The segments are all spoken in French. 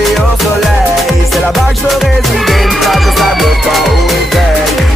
au soleil. C'est là-bas que je veux résider, une plage de sable pas.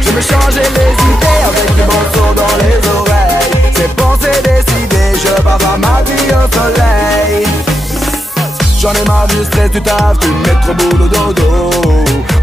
Je me changer les idées avec du morceaux dans les oreilles. C'est pensé décidé, je pas ma vie au soleil. J'en ai marre du stress du taf, du métro boulot dodo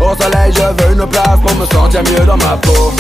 Au soleil je veux une place pour me sentir mieux dans ma peau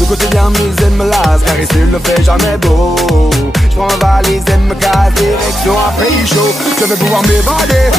Le quotidien m'use et me lasse car ici il ne fait jamais beau Je prends valise et me casse direction un pays chaud Je vais pouvoir m'évader,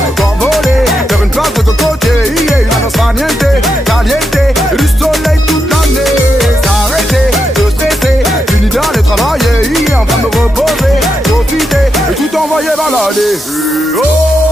balader oh!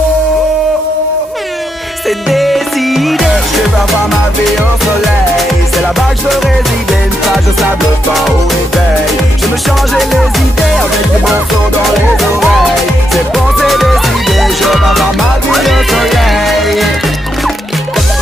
C'est décidé. Je vais pas ma vie au soleil. C'est là-bas que je résider Une plage de sable fin au réveil. Je me changer les idées Avec des morceaux dans les oreilles. C'est pensé décidé Je vais pas ma vie au soleil.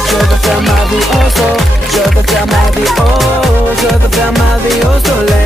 Je veux faire ma vie au sol Je veux faire ma vie au Je veux faire ma vie au soleil.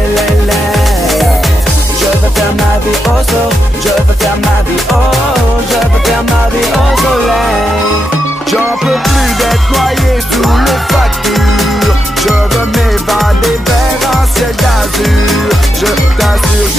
Je veux faire ma vie au sol faire ma vie au Je veux faire ma vie au soleil. J'en peux plus d'être noyé sous les factures. Je veux m'évader vers un ciel d'azur. Je t'assure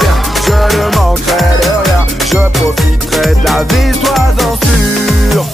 bien Je ne manquerai de rien. Je profiterai de la vie, sois-en sûr.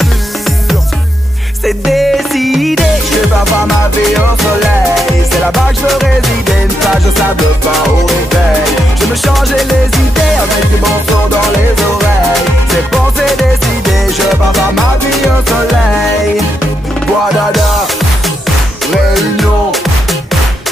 C'est décidé Je vais pas ma vie au soleil. C'est là-bas que je veux résider Une plage de sable fin au réveil. Je me changer les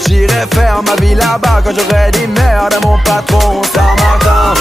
J'irai faire ma vie là-bas Quand j'aurai dit merde à mon patron Saint-Martin.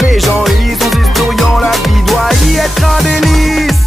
Les gens y sont historiants La vie doit y être un délice.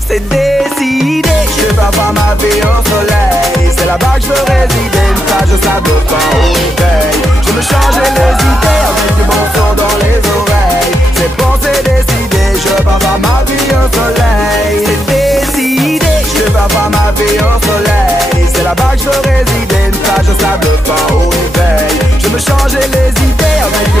C'est décidé Je vais pas ma vie au soleil. C'est là-bas que je veux résider plage de sable fin au réveil je me changer les idées avec du bon dans les oreilles. C'est bon, c'est décidé, je vais avoir ma vie au soleil. C'est décidé, je vais avoir ma vie au soleil. C'est là-bas que je veux résider, une plage au sable fin au réveil. Je me changer les idées avec du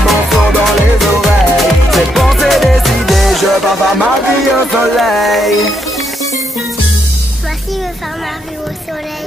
bon dans les oreilles. C'est bon, c'est décidé, je vais avoir ma vie au soleil. Voici me faire ma vie au soleil.